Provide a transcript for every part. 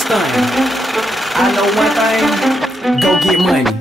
Stunn. I know one thing, go get money.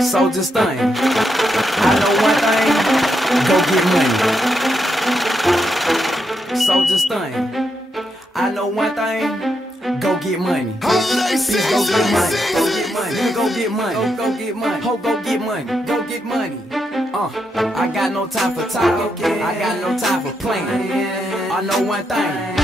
Soulja Stunn. I know one thing, go get money. Soulja Stunn. I know one thing, go get money. Bitch, go get money. Go get money. Go get money. Go, go get money. Ho, go get money. Go get money. Uh, I got no time for talking. I got no time for playing. I know one thing.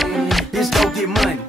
Bitch, go get money.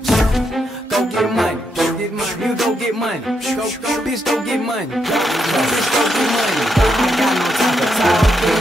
Go get money. Go get money. You go get money. Go, go, bitch, go get money. Go, bitch, go get money. I got no time for talking.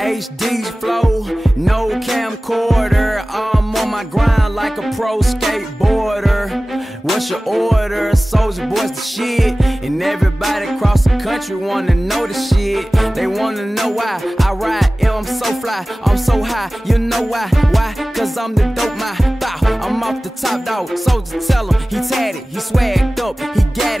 HD's flow, no camcorder. I'm on my grind like a pro skateboarder. What's your order? Soulja Boy's the shit. And everybody across the country wanna know the shit. They wanna know why I ride. Yeah, I'm so fly, I'm so high. You know why? Why? Cause I'm the dope, my bow. I'm off the top dog. Soulja tell him he tatted, he swagged up, he got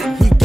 it, he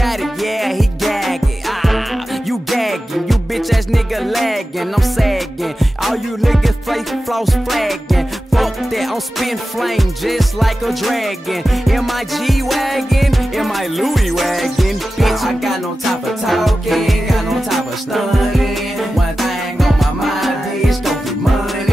fake floss flagging. Fuck that, I'm spin flame just like a dragon. Am I G wagon? Am I Louis wagon? Bitch, I got no time for talking, got no time for stunning. One thing on my mind, bitch, go get money.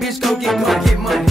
Bitch, go get, go get money.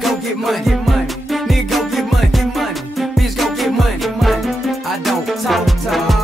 Go get money, get money. Nigga, go get money, get money. Bitch, go get money, get money. I don't talk, talk.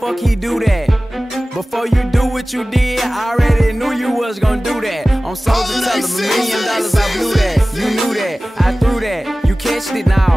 Fuck he do that? Before you do what you did, I already knew you was gonna do that. I'm Soulja tell him a million dollars I blew that. You knew that, I threw that. You catched it now.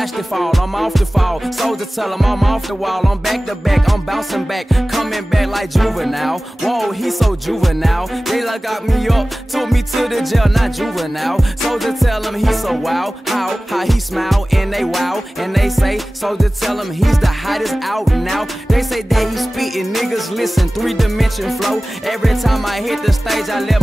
Watched it fall, I'm off the fall. Soulja tell him I'm off the wall. I'm back to back, I'm bouncing back, coming back like juvenile. Whoa, he so juvenile. They like got me up, took me to the jail, not juvenile. Soulja tell him he's so wow, how, how he smile, and they wow, and they say, Soulja tell him he's the hottest out now. They say that he's spitting, niggas listen, three dimension flow. Every time I hit the stage, I let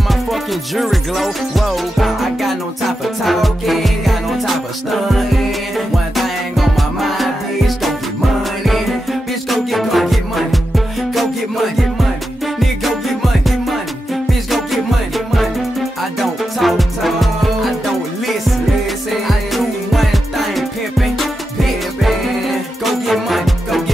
my fucking jury glow. Whoa, I got no time for talking,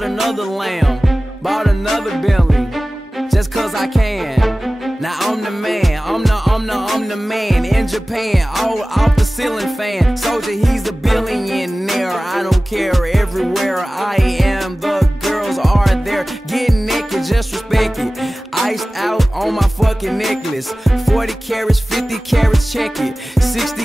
Bought another lamb, bought another Bentley, just cause I can. Now I'm the man, I'm the, I'm the, I'm the man in Japan, all off the ceiling fan. Soulja, he's a billionaire. I don't care everywhere I am. The girls are there, getting naked, just respect it. Iced out on my fucking necklace. 40 carats, 50 carats, check it. 60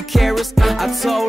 carats, I told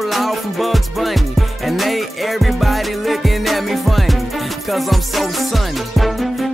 so sunny.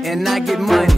And I get money.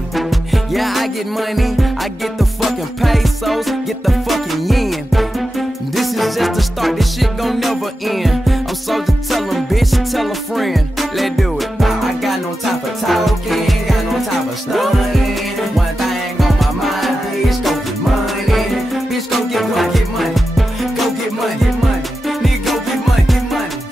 Yeah, I get money. I get the fucking pesos, get the fucking yen. This is just the start. This shit gon' never end. I'm so